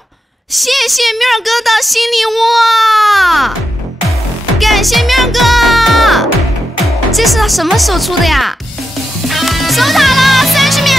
谢谢面哥的新礼物，感谢面哥，这是他什么时候出的呀？守塔了，三十秒，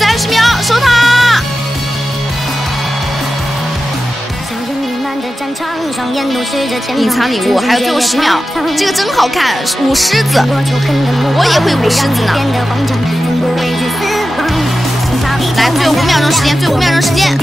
三十秒，守塔。隐藏礼物还有最后十秒，这个真好看，舞狮子，我也会舞狮子呢。来，最后五秒钟时间，最后五秒钟时间。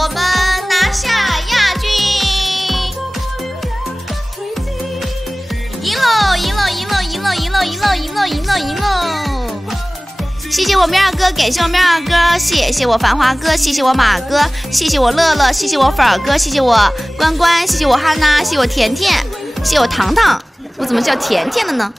我们拿下亚军，赢喽！赢喽！赢喽！赢喽！赢喽！赢喽！赢喽！赢喽！赢喽！谢谢我喵儿哥，感谢我喵儿哥，谢谢我繁华哥，谢谢我马哥，谢谢我乐乐，谢谢我粉儿哥，谢谢我关关，谢谢我汉娜，谢谢我甜甜，谢谢我糖糖，我怎么叫甜甜的呢？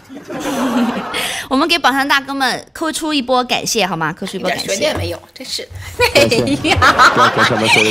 我们给榜上大哥们扣出一波感谢好吗？扣出一波感悬谢念。没有，真是。感谢哎呀，感谢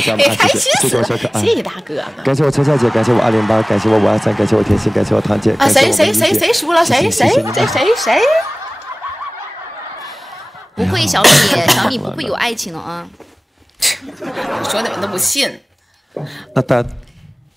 我小可，爱谢谢大哥。感谢我陈小姐，感谢我二零八，感谢我五二三，感谢我甜心，感谢我堂姐，啊，谁谁谁谁输了？谁谁谢谢谢谢你们这谁谁？不会小米，小米不会有爱情了啊！说你们都不信。那大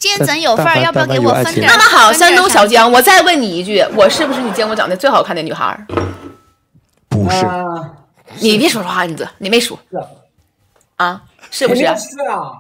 今天咱有份儿，要不要给我分点儿？那么好，山东小江，我再问你一句，我是不是你见过长得最好看的女孩儿？不是，你别说实话，你这你没说啊？是不是？是啊，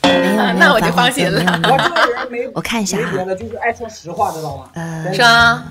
啊那我就放心了。我看一下哈没别的，就是爱说实话，知道吗？呃是吧？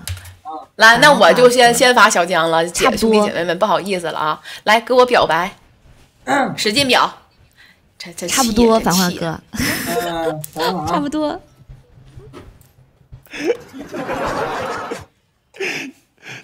来，那我就先先罚小江了，姐兄弟姐妹们，不好意思了啊！来，给我表白，使劲表，差不多，繁华哥，差不多。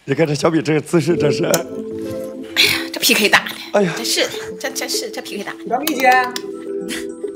你看这小米这个姿势，这是，哎呀这 PK 打的，哎呀，真是这真是这 PK 打的，小米姐，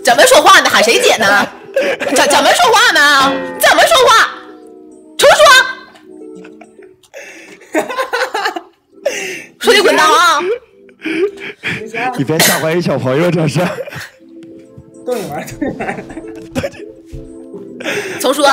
怎么说话呢？喊谁姐呢？怎怎么说话呢？怎么说话？重说，说你滚蛋啊！你别吓坏一小朋友，这是。逗你玩儿，逗你玩儿。重说，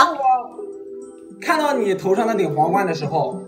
看到你头上那顶皇冠的时候，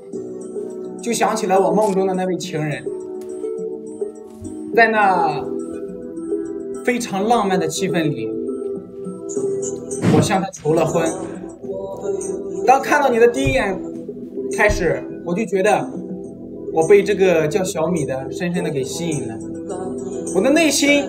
就想起了我梦中的那位情人，在那非常浪漫的气氛里，我向她求了婚。当看到你的第一眼开始，我就觉得我被这个叫小米的深深的给吸引了，我的内心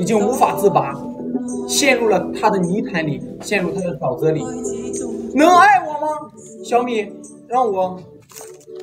已经无法自拔，陷入了他的泥潭里，陷入他的沼泽里。能爱我吗，小米？让我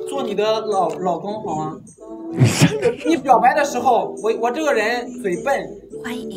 做你的老老公好吗？你表白的时候，我我这个人嘴笨，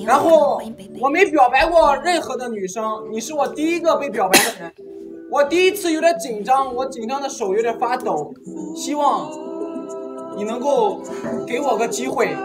然后我没表白过任何的女生，你是我第一个被表白的人。我第一次有点紧张，我紧张的手有点发抖，希望你能够给我个机会。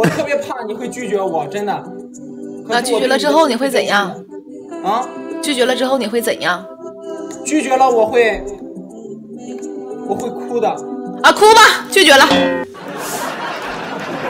我特别怕你会拒绝我，真的。那拒绝了之后你会怎样？啊？拒绝了之后你会怎样？拒绝了我会，我会哭的。啊，哭吧，拒绝了。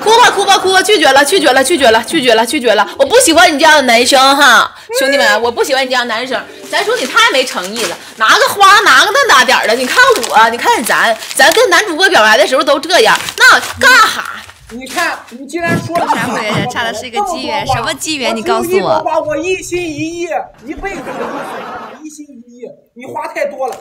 哭吧，哭吧，哭吧！拒绝了，拒绝了，拒绝了，拒绝了，拒绝了！我不喜欢你这样的男生哈，兄弟们，我不喜欢你这样的男生。咱说你太没诚意了，拿个花，拿个那大点儿的。你看我，你看咱，咱跟男主播表白的时候都这样，那干哈？你看，你既然说了啥回事？差的是一个机缘，什么机缘？你告诉我。把我一心一意，一辈子的一心一意，你花太多了。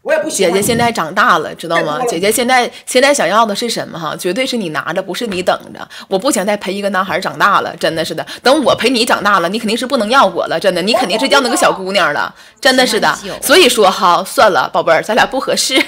我也不喜姐欢姐现在长大了，知道吗？姐姐现在现在想要的是什么哈？绝对是你拿着，不是你等着。我不想再陪一个男孩长大了，真的是的。等我陪你长大了，你肯定是不能要我了，真的，你肯定是要那个小姑娘了，真的是的。所以说哈，算了，宝贝儿，咱俩不合适，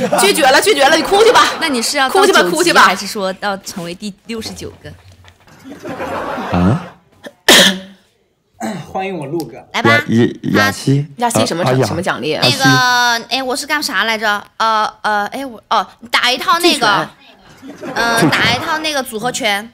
拒绝了，拒绝了，你哭去吧。那你是要哭去吧哭去吧还是说要成为第六十九个？啊？欢迎我陆哥。来吧雅，雅雅西，亚西什么奖啊啊什么奖励啊那个，哎，我是干啥来着？呃呃，哎，我哦，打一套那个，呃，打一套那个组合拳，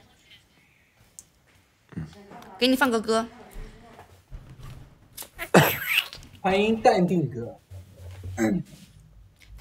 给你放个歌。欢迎淡定哥。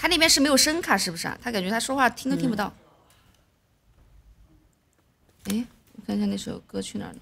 他那边是没有声卡，是不是啊？他感觉他说话听都听不到。哎，我看一下那首歌去哪儿了？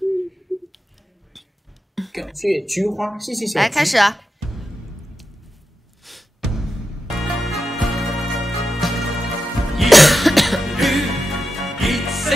感谢菊花，谢谢小来，开始。啊。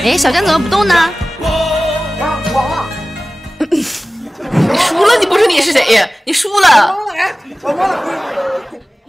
哎，小江怎么不动呢？你 输了，你不是你是谁呀？你输了。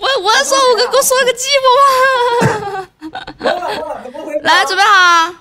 哎，我，我我说我哥给我说个寂寞吧。来，准备好。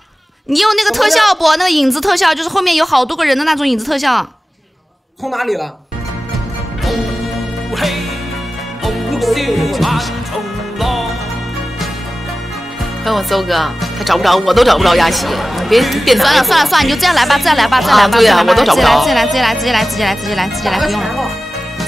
你用那个特效不？那个影子特效，就是后面有好多个人的那种影子特效。从哪里了？帮我搜哥，他找不着，我都找不着雅琪，你别你别拿算了算了算了，你就这样来吧，这样来吧，这样来吧，啊对呀这样来吧我都找不着直接来，直接来，直接来，直接来，直接来，直接来，直接来，不用了，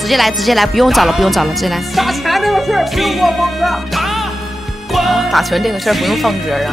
直接来，直接来，不用找了，不用找了，直接来。打拳这个事儿不用给我放歌。打拳这个事儿不用放歌啊。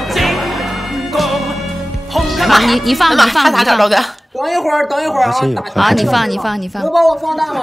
哎好，你你放哎妈你放你他咋找着放的？等一会儿，等一会儿啊！打拳好，你放你放你放能把我放大吗？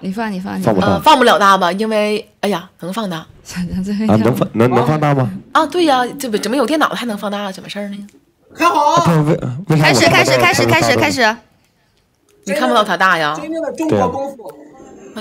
你放你放你放不大嗯，放不了大吧？因为哎呀，能放大 啊，能放能能放大吗？啊？对呀，这不怎么有电脑还能放大？怎么事儿呢？看好开始开始开始开始开始，你看不到他大呀？真正的中国功夫，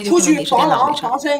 出去防狼防身。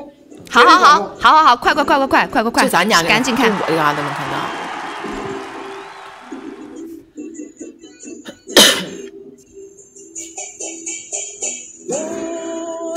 好好好好好好，快快快快快快快快，就咱家赶紧看就，我这嘎达能看到。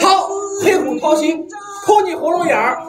掏黑虎掏心，抠你喉咙眼儿，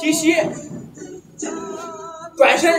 提膝，转身，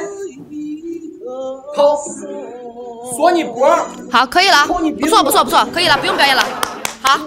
掏，锁你脖，好，可以了，不错不错不错，可以了，不用表演了，好，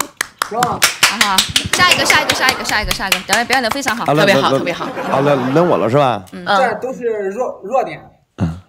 行吧？好好，下一个下一个下一个下一个下一个，表演表演的非常好，特别好特别好好了，轮我了是吧？嗯这都是弱弱点。啊，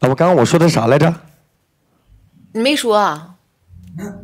我刚刚我说的啥来着？你没说啊？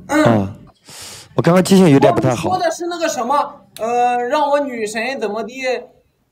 啊，我刚刚记性有点不太好说。的是那个什么，呃，让我女神怎么地，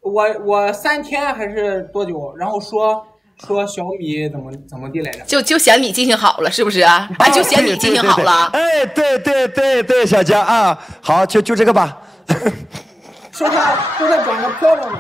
我我三天还是多久？然后说说小米怎么怎么地来着？就就嫌你记性好了，是不是啊？啊，就嫌你记性好了。哎，对对对对，小江啊，好，就就这个吧。说她说她长得漂亮呢。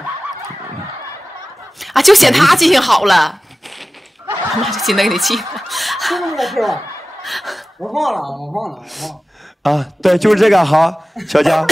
啊，就嫌他记性好了。妈，这心都给你气的。就那么个事儿。我忘了，我忘了，我忘了。啊，对，就是这个。好，小江，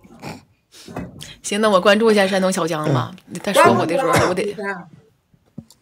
行，那我关注一下山东小江吧。你再说我的时候，我得，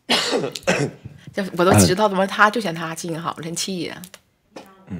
这我都知道，怎么他就嫌他记性好，真气呀。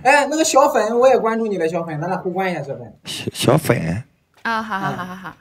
哎，那个小粉我也关注你了，小粉，咱俩互关一下，小粉。小小粉，啊，好好好好好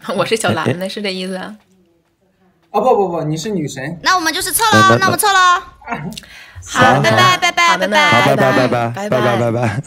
好，我是小兰呢，是这意思啊？啊不不不，你是女神。那我们就是撤了那喽，那我们撤喽，好，拜拜拜拜拜好，拜拜拜拜拜拜拜拜拜。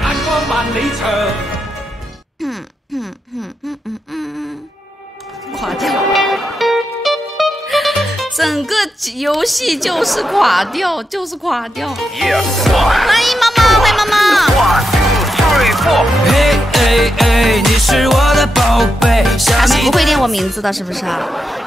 眼光萬里長。嗯嗯嗯嗯嗯嗯，垮掉。整个游戏就是垮掉，就是垮掉。欢迎妈妈，欢迎妈妈。嘿哎哎，你是我的宝贝，他是不会念我名字的，是不是啊？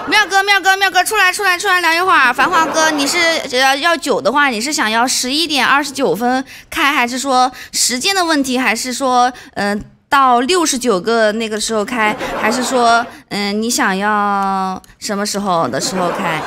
妙哥，妙哥，妙哥，出来，出来，出来聊一会儿。繁华哥，你是要要酒的话，你是想要十一点二十九分开，还是说时间的问题，还是说嗯、呃到六十九个那个时候开，还是说嗯、你想要什么时候的时候开？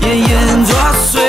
隐隐作祟。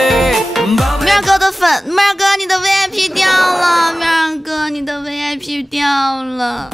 妙哥的粉，妙哥你的 VIP 掉了，妙哥你的 VIP 掉了。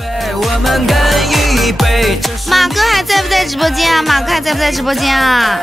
马哥还在不在直播间啊？马哥还在不在直播间啊？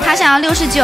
他想要六十九，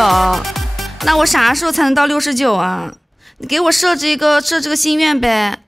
那我啥时候才能到六十九啊？你给我设置一个设置个心愿呗。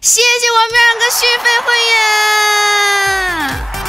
谢谢我面哥续费会员。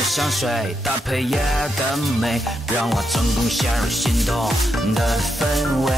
那一颗香水搭配夜的美，让我成功陷入心动的氛围。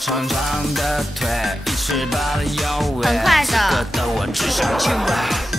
长长的腿，一尺八的腰围，很快的我只想亲吻。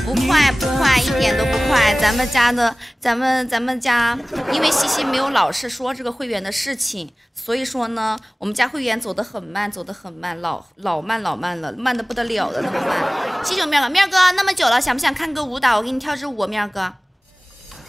不快不快，一点都不快。咱们家的，咱们咱们家，因为西西没有老是说这个会员的事情，所以说呢，我们家会员走得很慢，走得很慢，老老慢老慢了，慢的不得了的那么慢。谢谢我面哥，面哥那么久了，想不想看个舞蹈？我给你跳支舞，面哥，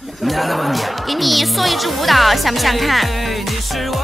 给你送一支舞蹈，想不想看？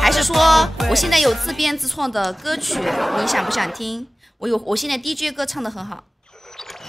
还是说我现在有自编自创的歌曲，你想不想听？我有，我现在 DJ 歌唱的很好。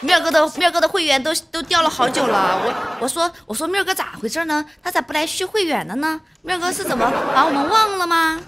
妙哥的妙哥的会员都都掉了好久了，我我说我说妙哥咋回事呢？他咋不来续会员了呢？妙哥是怎么把我们忘了吗？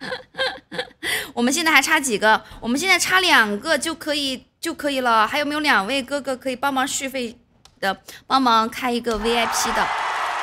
我们现在还差几个？我们现在差两个就可以就可以了。还有没有两位哥哥可以帮忙续费的，帮忙开一个 VIP 的？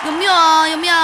有没有？有没有？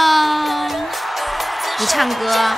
你唱歌。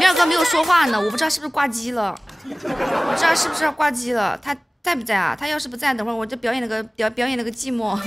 妙哥没有说话呢，我不知道是不是挂机了。我不知道是不是挂机了？他在不在啊？他要是不在，等会儿我就表演了个表表演了个寂寞。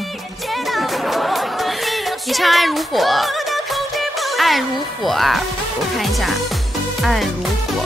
你唱《爱如火》，爱如火啊！我看一下，爱如火。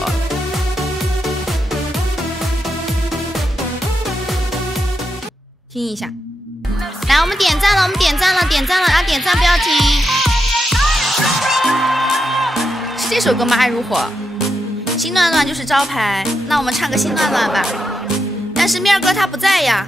听一下，来，我们点赞了，我们点赞了，点赞了啊！点赞不要停。是这首歌吗？爱如火，心暖暖就是招牌。那我们唱个心暖暖吧。但是面儿哥他不在呀，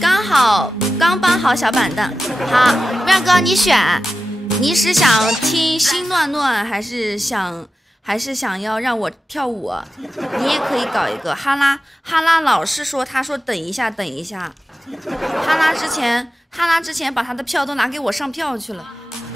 刚好刚搬好小板凳。好，面儿哥你选，你是想听心暖暖，还是想还是想要让我跳舞？你也可以搞一个哈拉哈拉老是说，他说等一下等一下。哈拉之前哈拉之前把他的票都拿给我上票去了。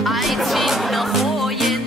爱情的火焰，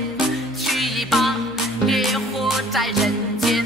烈火在人间。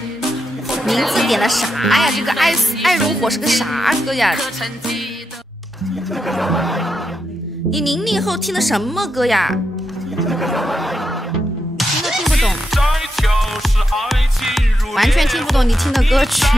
名字点了啥呀？这个爱爱如火是个啥歌呀？你零零后听的什么歌呀？完全听不懂你听的歌曲。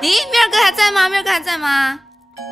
咦，面儿哥还在吗？面儿哥还在吗？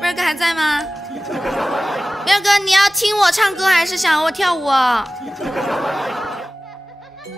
面儿哥还在吗？面儿哥，你要听我唱歌还是想我跳舞？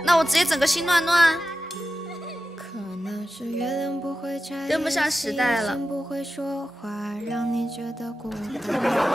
那我直接整个心乱乱。可能是月亮。不会说话，让你觉得孤单。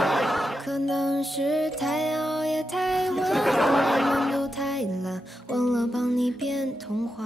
可能是太阳也太温，我们都太懒，忘了帮你编童话。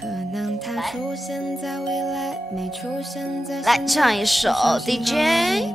可能它出现在未来，没出现在来唱一首 DJ，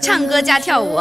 唱歌加跳舞。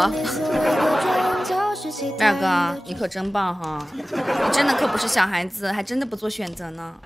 二哥，你可真棒哈！你真的可不是小孩子，还真的不做选择呢。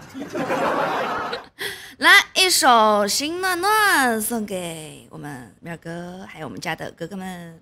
来一首《心暖暖》送给我们面哥，还有我们家的哥哥们，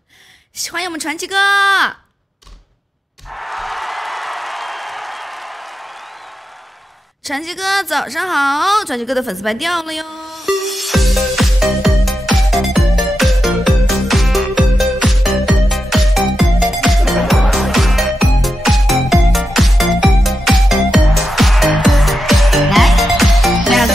欢迎我们传奇哥。传奇哥，早上好！传奇哥的粉丝牌掉了哟。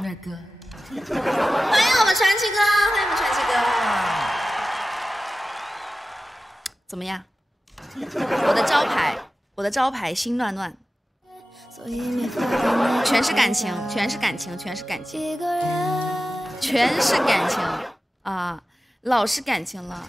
面 哥，欢迎我们传奇哥，欢迎我们传奇哥。怎么样？我的招牌，我的招牌心乱乱，全是感情，全是感情，全是感情，全是感情啊！老是感情了。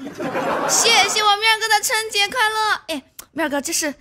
谢谢我面哥的春节快乐！哎，妙哥，这是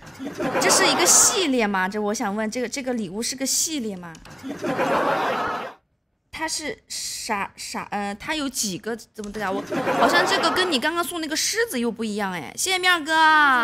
这是一个系列吗？这我想问，这个这个礼物是个系列吗？它是啥啥？呃，它有几个？怎么的啊？我好像这个跟你刚刚送那个狮子又不一样哎。谢谢妙哥。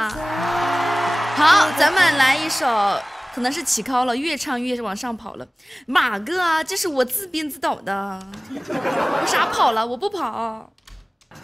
好，咱们来一首，可能是起高了，越唱越往上跑了。马哥，这是我自编自导的，我啥跑了？我不跑。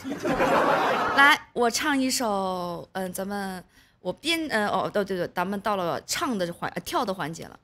来，我唱一首，嗯、咱们我编，呃，哦，对对对，咱们到了唱的环、呃跳的环节了，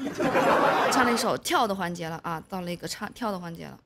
唱了一首跳的环节了啊，到了一个唱跳的环节了。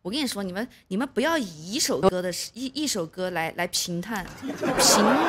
我跟你说，你们你们不要以一首歌的一一首歌来来评判、评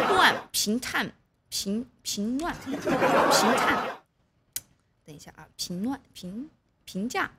断、评判、评评乱、评判。等一下啊，评论、评评价、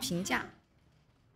评价、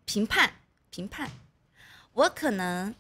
评判、评判。我可能，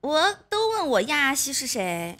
我都问我亚亚西是谁，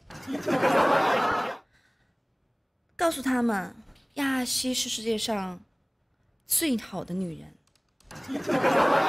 告诉他们，亚亚西是世界上最好的女人，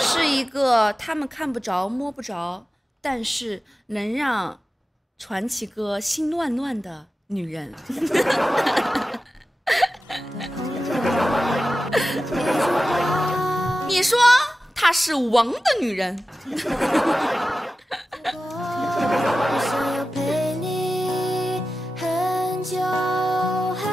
是一个他们看不着、摸不着，但是能让传奇哥心乱乱的女人。你说她是王的女人，